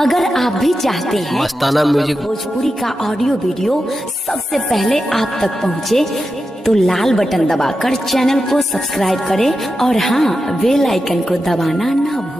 अगर आप भी चाहते हैं मस्ताना म्यूज़िक। भोजपुरी का ऑडियो वीडियो सबसे पहले आप तक पहुँचे, तो लाल बटन दबाकर चैनल को सब्सक्राइब करें और हाँ बेल आइकन को दबाना ना भूलें।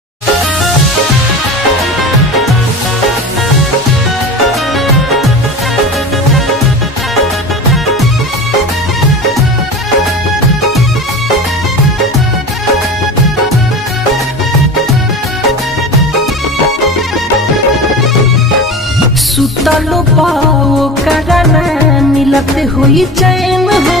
सुतलो पाओ करना मिलत हुई चैन हो।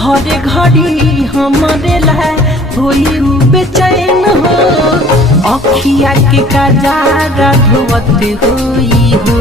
हरे घड़ी हमारे लाए हुई उ बेचैन हो। अखिया के कजारा धोवत हुई हो।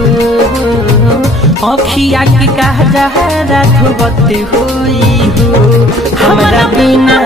अखिया के कजारा धोवत हुई हो। हमरा बिना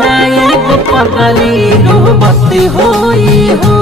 पगली रोवत हुई हो।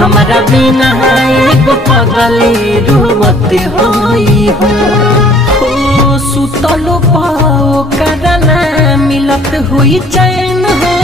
हमरा बिना एगो पगली रोवत होई हो। सुतलो पाओ करना मिलत हुई चैन हो।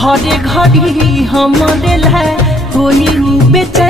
हर घड़ी हमरे लाए कोई बेचैन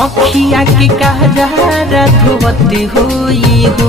अखिया के कहजारा धोवत होई हो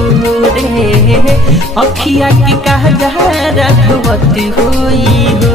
रे अखिया के कहजारा धोवत होई हो।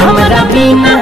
हमरा बिना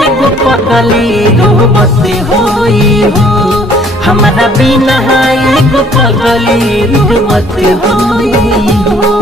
एगो पगली रोवत होई हो। हमरा बिना एगो पगली रोवत होई हो।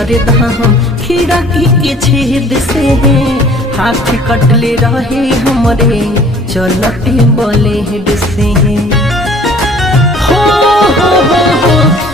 देखे हरदम खिड़की के छेद से हाथ कटले रहे हमरे, चलते बलेड से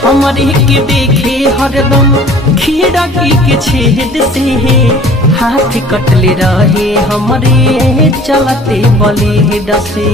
हमारे के देखे हरदम खिड़की के छेद से हाथ कटले रहे हमरे, चलते बलेड से।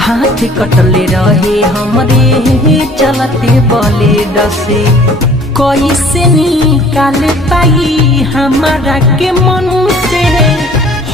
हाथ कटले रहे हमरे, चलते बलेड से। कैसे निकाल पाई हमारा के मन से।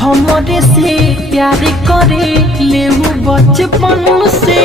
हमरे से प्यार करे ले बचपन से।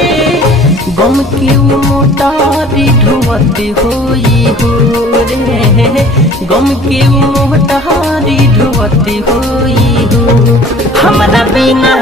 गम के मोटारी ढोवत होई हो रे गम के मोटारी ढोवत होई हो हमरा बिना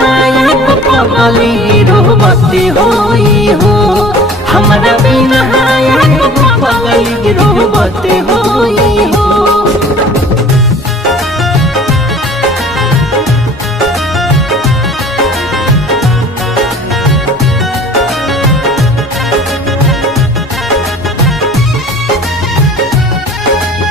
पगली रोवत होई हो। हमरा बिना एगो पगली रोवत होई हो।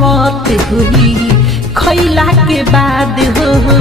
बात हुई। खैला के बाद हो हो।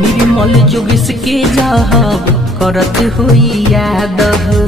निर्मल जोगिस के जहब करत हुई याद हो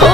हो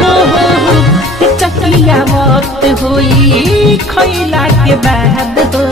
हो हो हो हिचकिया बात हुई खैला के बाद हो।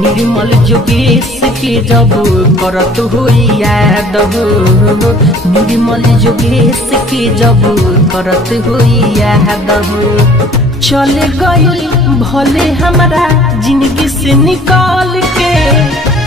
निर्मल जोगेश के जब करत हुई याद हो निर्मल जोगेश के जब करत हुई याद हो चले गई भले हमारा ज़िंदगी से निकाल के।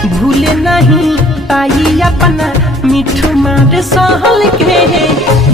भूले नहीं पाई अपना मिठू मार सहल के।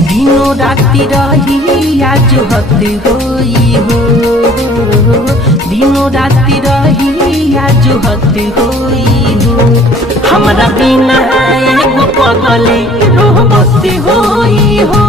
दिनों राति रही आज हद हो। दिनों राति रही आज हद हो। हमरा बिना एगो रोवत होई हो।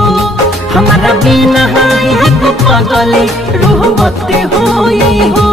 हमरा बिना पगली रोवत होई हो।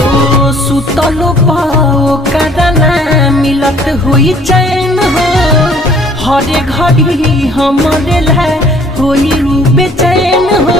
ओ सुतलो पाओ करना मिलत हुई चैन हो। हरे घड़ी हमरे लाए होई उ चैन हो।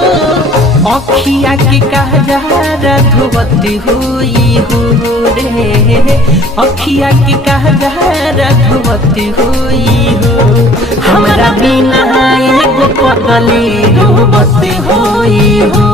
अखिया के कहजारा रघुवती हुई हो रे। अखिया के कहजारा रघुवती हुई हो। हमारा बिना एगो पगली रघुवती हुई हो।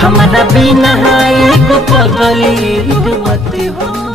हमारा बिना एगो पगली रघुवती होई।